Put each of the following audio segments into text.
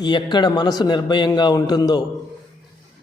ఎక్కడ మనసు నిర్భయంగా ఉంటుందో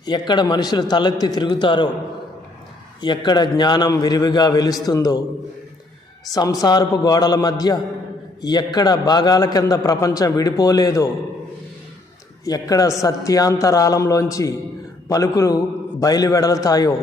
ఎక్కడ మనుషులు తలెత్తి తిరుగుతారో ఎక్కడ జ్ఞానం విరివిగా వెలుస్తుందో సంసారపు గోడల మధ్య ఎక్కడ భాగాల కింద ప్రపంచం విడిపోలేదో ఎక్కడ సత్యాంతరాలంలోంచి పలుకులు బయలువెడలతాయో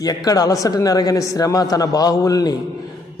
ఎక్కడ అలసట నెరగని శ్రమ తన బాహువుల్ని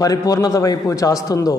పరిపూర్ణత వైపు చాస్తుందో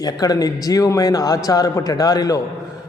ఎక్కడ నిర్జీవమైన ఆచారపు టెడారిలో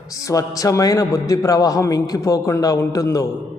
స్వచ్ఛమైన బుద్ధి ప్రవాహం ఇంకిపోకుండా ఉంటుందో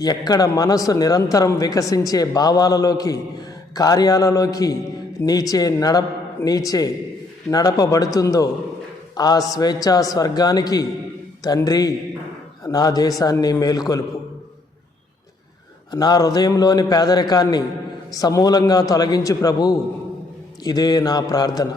ఎక్కడ మనసు నిరంతరం వికసించే భావాలలోకి కార్యాలలోకి నీచే నడ నీచే నడపబడుతుందో ఆ స్వేచ్ఛా స్వర్గానికి తండ్రి నా దేశాన్ని మేల్కొలుపు. నా హృదయంలోని పేదరికాన్ని సమూలంగా తొలగించు ప్రభు ఇదే నా ప్రార్థన.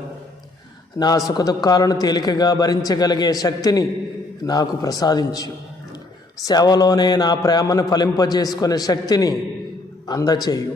నా సుఖదుఖాలను తేలికగా భరించగలిగే శక్తిని నాకు ప్రసాదించు. సేవలోనే నా ప్రేమను ఫలింపజేసుకునే శక్తిని అందచేయు.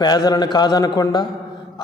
పేదలను కాదనకుండా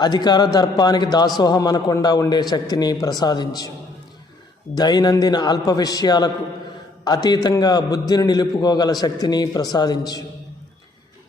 అధికార దర్పానికి దాసోహం అనకుండా ఉండే శక్తిని ప్రసాదించు. దైనందిన అల్ప విషయాలకు అతీతంగా బుద్ధిని నిలుపుకోగల శక్తిని ప్రసాదించు.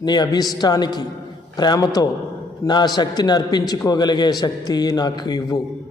నీ అభీష్టానికి ప్రేమతో నా శక్తిని అర్పించుకోగలిగే శక్తి నాకు ఇవ్వు.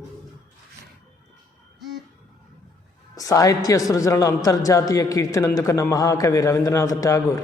సాహిత్య సృజనలో అంతర్జాతీయ కీర్తినందుకున్న మహాకవి రవీంద్రనాథ్ ఠాగూర్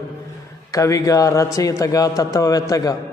కవిగా రచయితగా తత్వవేత్తగా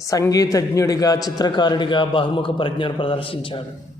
సంగీతజ్ఞుడిగా చిత్రకారుడిగా బహుముఖ ప్రజ్ఞను ప్రదర్శించాడు.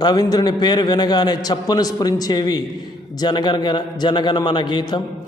రవీంద్రుని పేరు వినగానే చప్పును స్ఫురించేవి జనగణగణ జనగణమన గీతం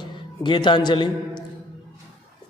గీతాంజలి.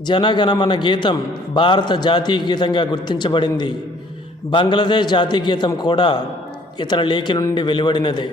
జనగణమన గీతం భారత జాతీయ గీతంగా గుర్తించబడింది. బంగ్లాదేశ్ జాతీయ గీతం కూడా ఇతని లేఖి నుండి వెలువడినదే.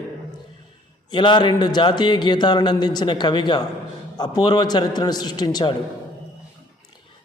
ఇలా రెండు జాతీయ గీతాలను అందించిన కవిగా అపూర్వ చరిత్రను సృష్టించాడు.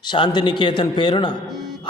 శాంతినికేతన్ పేరున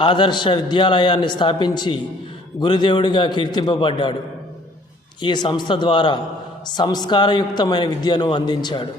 ఆదర్శ విద్యాలయాన్ని స్థాపించి గురుదేవుడిగా కీర్తింపబడ్డాడు. ఈ సంస్థ ద్వారా సంస్కారయుక్తమైన విద్యను అందించాడు.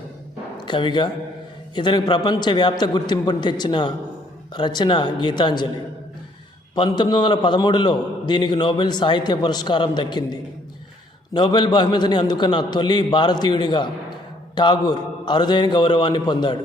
కవిగా ఇతనికి ప్రపంచవ్యాప్త గుర్తింపును తెచ్చిన రచన గీతాంజలి. పంతొమ్మిది వందల పదమూడులో దీనికి నోబెల్ సాహిత్య పురస్కారం దక్కింది. నోబెల్ బహుమతిని అందుకున్న తొలి భారతీయుడిగా ఠాగూర్ అరుదైన గౌరవాన్ని పొందాడు.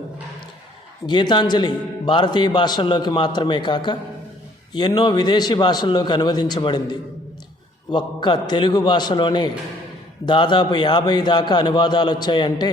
గీతాంజలి భారతీయ భాషల్లోకి మాత్రమే కాక ఎన్నో విదేశీ భాషల్లోకి అనువదించబడింది. ఒక్క తెలుగు భాషలోనే దాదాపు యాభై దాకా అనువాదాలు వచ్చాయంటే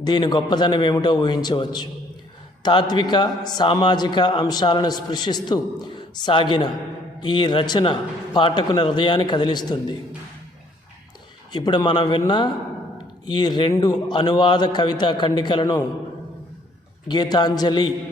దీని గొప్పదనం ఏమిటో ఊహించవచ్చు. తాత్విక సామాజిక అంశాలను స్పృశిస్తూ సాగిన ఈ రచన పాఠకుని హృదయాన్ని కదిలిస్తుంది. ఇప్పుడు మనం విన్న ఈ రెండు అనువాద కవిత ఖండికలను గీతాంజలి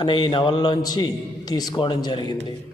అనే ఈ నవలలోంచి తీసుకోవడం జరిగింది.